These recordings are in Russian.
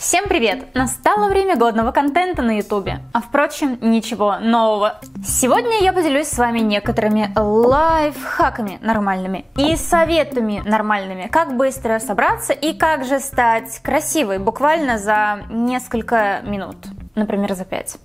Всем привет! Настало время годного контента на ютубе, а впрочем, ничего нового. Сегодня я поделюсь с вами некоторыми лайфхаками нормальными и советами нормальными, как быстро собраться и как же стать красивой буквально за несколько минут, например, за пять.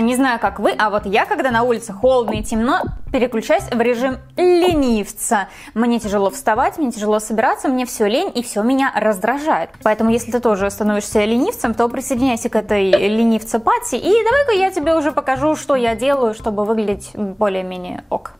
Не знаю, как вы, а вот я, когда на улице холодно и темно, переключаюсь в режим ленивца. Мне тяжело вставать, мне тяжело собираться, мне все лень и все меня раздражает. Поэтому, если ты тоже становишься ленивцем, то присоединяйся к этой ленивце пати и давай-ка я тебе уже покажу, что я делаю, чтобы выглядеть более-менее ок.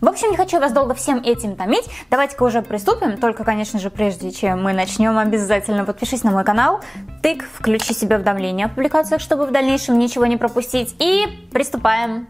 В общем, не хочу вас долго всем этим томить. Давайте-ка уже приступим. Только, конечно же, прежде чем мы начнем, обязательно подпишись на мой канал. Тык, включи себе уведомления о публикациях, чтобы в дальнейшем ничего не пропустить. И приступаем.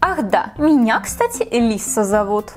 Ах да, меня, кстати, Лиса зовут.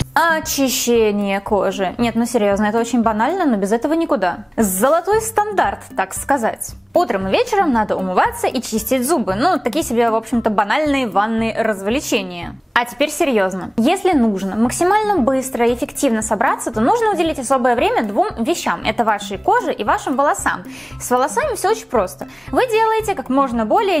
Очищение кожи. Нет, ну серьезно, это очень банально, но без этого никуда. Золотой стандарт, так сказать. Утром и вечером надо умываться и чистить зубы. Ну, такие себе, в общем-то, банальные ванные развлечения. А теперь серьезно. Если нужно максимально быстро и эффективно собраться, то нужно уделить особое время двум вещам. Это вашей коже и вашим волосам. С волосами все очень просто. Вы делаете как можно более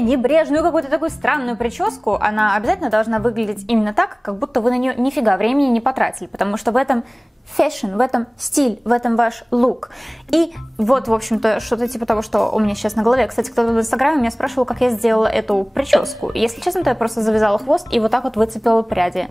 небрежную какую-то такую странную прическу. Она обязательно должна выглядеть именно так, как будто вы на нее нифига времени не потратили. Потому что в этом fashion, в этом стиль, в этом ваш look. И вот, в общем-то, что-то типа того, что у меня сейчас на голове. Кстати, кто-то в инстаграме меня спрашивал, как я сделала эту прическу. Если честно, то я просто завязала хвост и вот так вот выцепила пряди.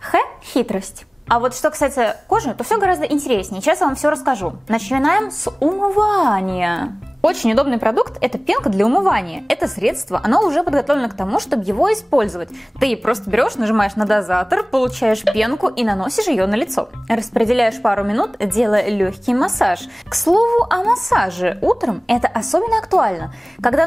Х – хитрость. А вот что касается кожи, то все гораздо интереснее. Сейчас я вам все расскажу. Начинаем с умывания. Очень удобный продукт – это пенка для умывания. Это средство, оно уже подготовлено к тому, чтобы его использовать. Ты просто берешь, нажимаешь на дозатор, получаешь пенку и наносишь ее на лицо. Распределяешь пару минут, делая легкий массаж. К слову о массаже. Утром это особенно актуально. Когда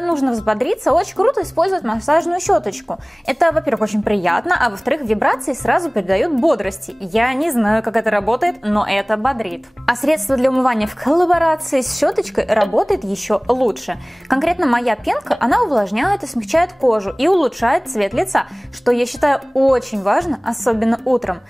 нужно взбодриться, очень круто использовать массажную щеточку. Это, во-первых, очень приятно, а во-вторых, вибрации сразу передают бодрости. Я не знаю, как это работает, но это бодрит. А средство для умывания в коллаборации с щеточкой работает еще еще лучше. Конкретно моя пенка, она увлажняет и смягчает кожу и улучшает цвет лица, что я считаю очень важно, особенно утром.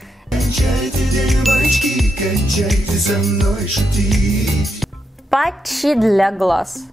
Патчи для глаз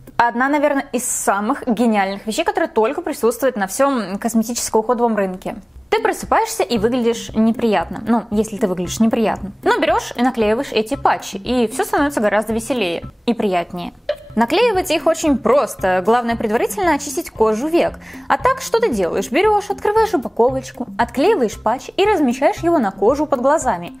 одна, наверное, из самых гениальных вещей, которая только присутствует на всем косметическо-уходовом рынке. Ты просыпаешься и выглядишь неприятно. Ну, если ты выглядишь неприятно. Но берешь и наклеиваешь эти патчи, и все становится гораздо веселее и приятнее. Наклеивать их очень просто, главное предварительно очистить кожу век. А так что ты делаешь? Берешь, открываешь упаковочку, отклеиваешь патч и размещаешь его на кожу под глазами.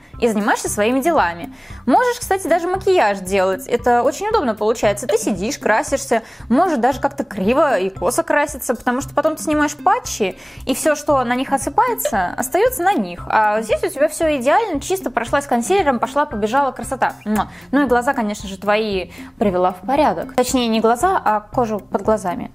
И занимаешься своими делами. Можешь, кстати, даже макияж делать. Это очень удобно получается. Ты сидишь, красишься, может даже как-то криво и косо краситься, потому что потом ты снимаешь патчи, и все, что на них осыпается, остается на них. А здесь у тебя все идеально, чисто прошлась консилером, пошла, побежала, красота. Ну и глаза, конечно же, твои привела в порядок глазок. Точнее, не глаза, а кожу под глазами.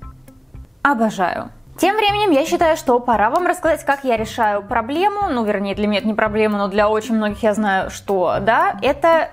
Обожаю. Тем временем я считаю, что пора вам рассказать, как я решаю проблему. Ну, вернее, для меня это не проблема, но для очень многих я знаю, что, да, это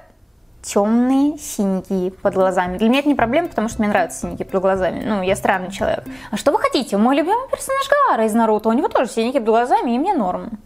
темные синяки под глазами. Для меня это не проблема, потому что мне нравятся синяки под глазами. Ну, я странный человек. А что вы хотите? Мой любимый персонаж Гара из Наруто, у него тоже синяки под глазами, и мне норм.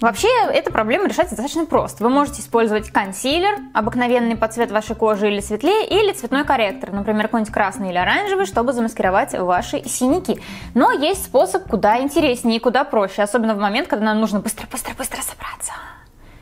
Вообще, эта проблема решается достаточно просто. Вы можете использовать консилер, обыкновенный под цвет вашей кожи или светлее, или цветной корректор, например, какой-нибудь красный или оранжевый, чтобы замаскировать ваши синяки. Но есть способ куда интереснее и куда проще, особенно в момент, когда нам нужно быстро-быстро-быстро собраться.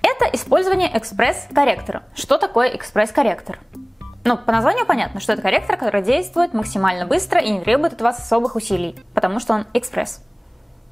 Это использование экспресс-корректора. Что такое экспресс-корректор? Ну, по названию понятно, что это корректор, который действует максимально быстро и не требует от вас особых усилий, потому что он экспресс.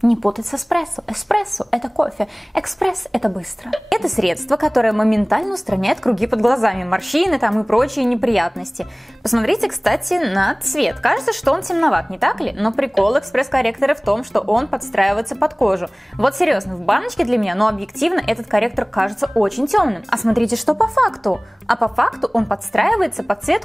Не путать с эспрессо. Эспрессо – это кофе, экспресс – это быстро. Это средство, которое моментально устраняет круги под глазами, морщины там и прочие неприятности. Посмотрите, кстати, на цвет. Кажется, что он темноват, не так ли? Но прикол экспресс-корректора в том, что он подстраивается под кожу. Вот серьезно, в баночке для меня, но объективно этот корректор кажется очень темным. А смотрите, что по факту. А по факту он подстраивается под цвет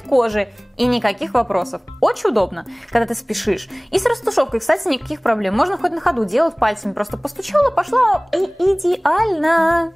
кожи. И никаких вопросов. Очень удобно, когда ты спешишь. И с растушевкой, кстати, никаких проблем. Можно хоть на ходу буду делать пальцами, просто постучала, пошла и идеально.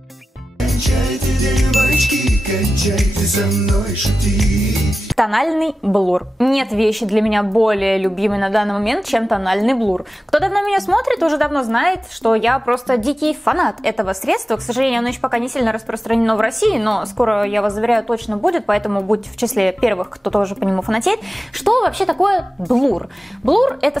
Кончайте, девочки, кончайте со мной шутить. Тональный блур. Нет вещи для меня более любимой на данный момент, чем тональный блур. Кто давно меня смотрит, уже давно знает, что я просто дикий фанат этого средства. К сожалению, оно еще пока не сильно распространено в России, но скоро, я вас заверяю, точно будет, поэтому будь в числе первых, кто тоже по нему фанатеет. Что вообще такое блур? Блур это,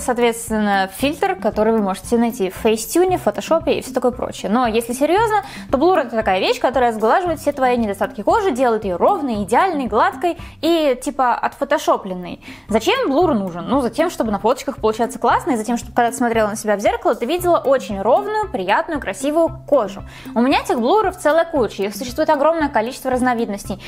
соответственно, фильтр, который вы можете найти в Facetune, в Photoshop и все такое прочее. Но если серьезно, то блур это такая вещь, которая сглаживает все твои недостатки кожи, делает ее ровной, идеальной, гладкой и типа отфотошопленный. Зачем блур нужен? Ну, затем, чтобы на фоточках получаться классно, и затем, чтобы когда ты смотрела на себя в зеркало, ты видела очень ровную, приятную, красивую кожу. У меня этих блуров целая куча, их существует огромное количество разновидностей.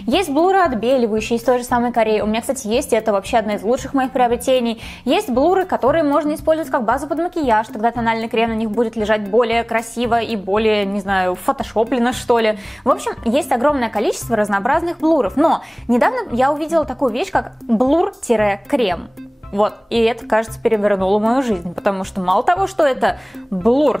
Есть блуры отбеливающие из той же самой Кореи. У меня, кстати, есть, и это вообще одно из лучших моих приобретений. Есть блуры, которые можно использовать как базу под макияж, тогда тональный крем на них будет лежать более красиво и более, не знаю, фотошоплено, что ли. В общем, есть огромное количество разнообразных блуров. Но недавно я увидела такую вещь, как блур-крем. Вот, и это, кажется, перевернуло мою жизнь, потому что мало того, что это блур,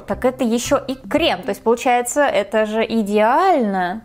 так это еще и крем. То есть, получается, это же идеально.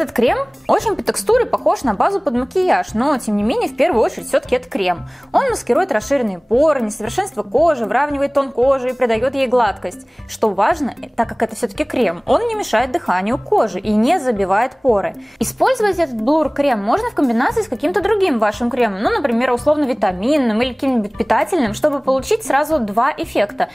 Этот крем очень по текстуре похож на базу под макияж, но тем не менее в первую очередь все-таки это крем. Он маскирует расширенные поры, несовершенство кожи, выравнивает тон кожи и придает ей гладкость. Что важно, так как это все-таки крем, он не мешает дыханию кожи и не забивает поры. Использовать этот блур-крем можно в комбинации с каким-то другим вашим кремом, ну, например, условно витаминным или каким-нибудь питательным, чтобы получить сразу два эффекта.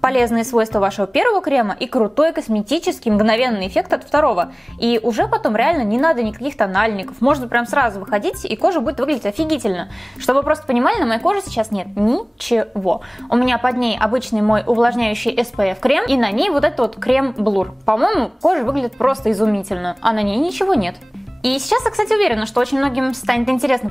Полезные свойства вашего первого крема и крутой косметический мгновенный эффект от второго. И уже потом реально реально не надо никаких тональников. Можно прям сразу выходить, и кожа будет выглядеть офигительно. Чтобы вы просто понимали, на моей коже сейчас нет ничего. У меня под ней обычный мой увлажняющий SPF крем, и на ней вот этот вот крем Blur. По-моему, кожа выглядит просто изумительно, а на ней ничего нет. И сейчас я, кстати, уверена, что очень многим станет интересно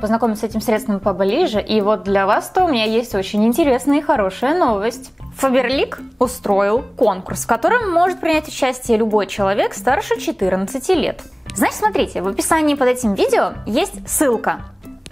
познакомиться с этим средством поближе. И вот для вас-то у меня есть очень интересная и хорошая новость. Фаберлик устроил конкурс, в котором может принять участие любой человек старше 14 лет. Значит, смотрите, в описании под этим видео есть ссылка.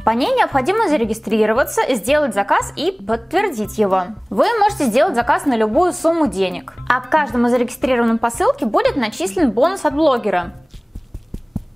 По ней необходимо зарегистрироваться, сделать заказ и подтвердить его. Вы можете сделать заказ на любую сумму денег, а каждому зарегистрированному по ссылке будет начислен бонус от блогера.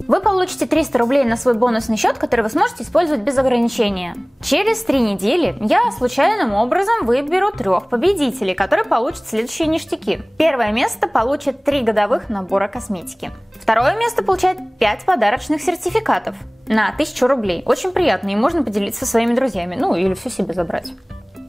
Вы получите 300 рублей на свой бонусный счет, который вы сможете использовать без ограничения. Через три недели я случайным образом выберу трех победителей, которые получат следующие ништяки. Первое место получит три годовых набора косметики. Второе место получает 5 подарочных сертификатов на 1000 рублей. Очень приятно, и можно поделиться со своими друзьями, ну или все себе забрать.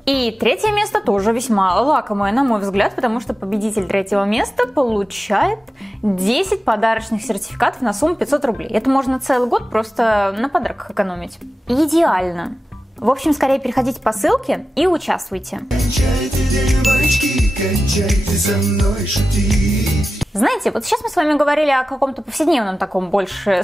И третье место тоже весьма лакомое, на мой взгляд, потому что победитель третьего места получает 10 подарочных сертификатов на сумму 500 рублей. Это можно целый год просто на подарках экономить. Идеально. В общем, скорее переходите по ссылке и участвуйте. Кончайте, девочки, кончайте со мной шутить. Знаете, вот сейчас мы с вами говорили о каком-то повседневном таком больше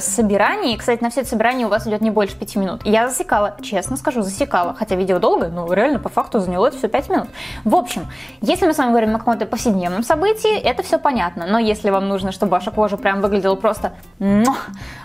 собирании. Кстати, на все это собирание у вас идет не больше пяти минут. Я засекала, честно скажу, засекала. Хотя видео долго, но реально по факту заняло это все пять минут. В общем, если мы с вами говорим о каком-то повседневном событии, это все понятно. Но если вам нужно, чтобы ваша кожа прям выглядела просто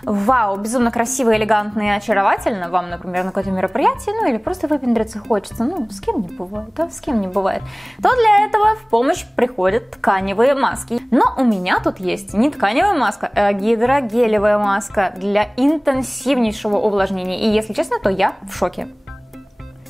вау, безумно красиво, элегантно и очаровательно, вам, например, на какое-то мероприятие, ну или просто выпендриться хочется, ну, с кем не бывает, да, с кем не бывает, то для этого в помощь приходят тканевые маски. Но у меня меня тут есть не тканевая маска, а гидрогелевая маска для интенсивнейшего увлажнения. И если честно, то я в шоке.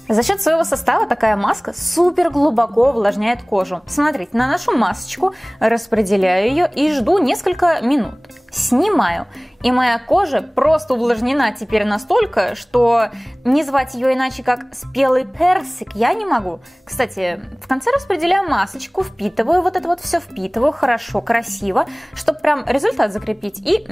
За счет своего состава такая маска супер глубоко увлажняет кожу. Смотрите, наношу масочку, распределяю ее и жду несколько минут. Снимаю. И моя кожа просто увлажнена теперь настолько, что не звать ее иначе как спелый персик я не могу. Кстати, в конце распределяю масочку, впитываю вот это вот все, впитываю хорошо, красиво, чтобы прям результат закрепить. И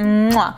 муа,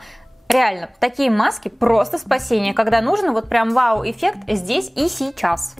Реально, такие маски просто спасение, когда нужно вот прям вау-эффект здесь и сейчас.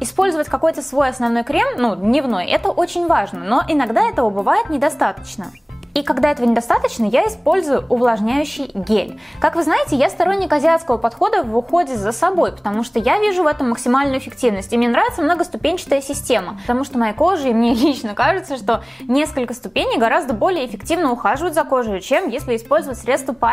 Использовать какой-то свой основной крем, ну, дневной, это очень важно, но иногда этого бывает недостаточно. И когда этого недостаточно, я использую увлажняющий гель. Как вы знаете, я сторонник азиатского подхода в уходе за собой, потому что я вижу в этом максимальную эффективность. И мне нравится многоступенчатая система, потому что моей коже и мне лично кажется, что несколько ступеней гораздо более эффективно ухаживают за кожей, чем если использовать средства по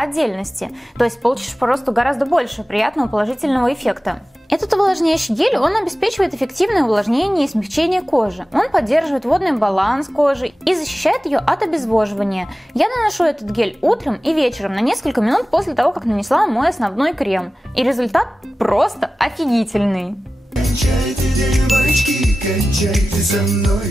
отдельности. То есть получишь просто гораздо больше приятного положительного эффекта. Этот увлажняющий гель, он обеспечивает эффективное увлажнение и смягчение кожи. Он поддерживает водный баланс кожи и защищает ее от обезвоживания. Я наношу этот гель утром и вечером на несколько минут после того, как нанесла мой основной крем. И результат просто офигительный. Качайте, девочки, качайте со мной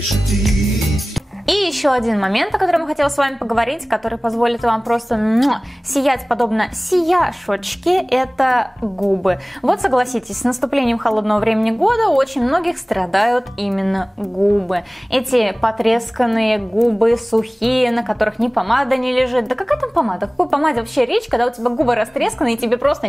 шутить. И еще один момент, о котором я хотела с вами поговорить, который позволит вам просто ну, сиять подобно сияшечке, это губы. Вот согласитесь, с наступлением холодного времени года у очень многих страдают именно губы. Эти потресканные губы, сухие, на которых ни помада не лежит. Да какая там помада? Какой помаде вообще речь, когда у тебя губы растресканы и тебе просто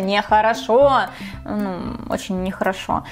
нехорошо? Ну, очень нехорошо.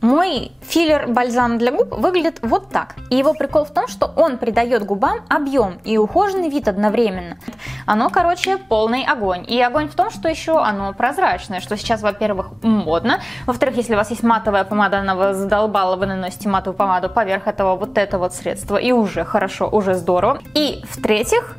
Мой филлер-бальзам для губ выглядит вот так. И его прикол в том, что он придает губам объем и ухоженный вид одновременно. Оно, короче, полный огонь. И огонь в том, что еще оно прозрачное, что сейчас, во-первых, модно. Во-вторых, если у вас есть матовая помада, она вас задолбала, вы наносите матовую помаду поверх этого вот это вот средство, и уже хорошо, уже здорово. И в-третьих,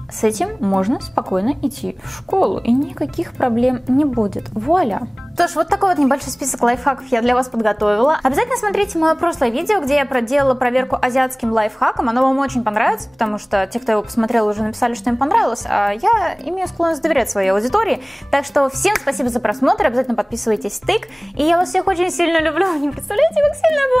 с этим можно спокойно идти в школу, и никаких проблем не будет. Вуаля! Что ж, вот такой вот небольшой список лайфхаков я для вас подготовила. Обязательно смотрите мое прошлое видео, где я проделала проверку азиатским лайфхаком. Оно вам очень понравится, потому что те, кто его посмотрел, уже написали, что им понравилось. А я имею склонность доверять своей аудитории. Так что всем спасибо за просмотр. Обязательно подписывайтесь тык. И я вас всех очень сильно люблю. Не представляете, как сильно я по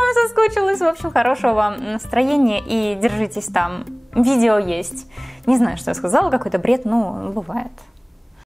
вам соскучилась. В общем, хорошего вам настроения и держитесь там. Видео есть. Не знаю, что я сказала, какой-то бред, ну, бывает.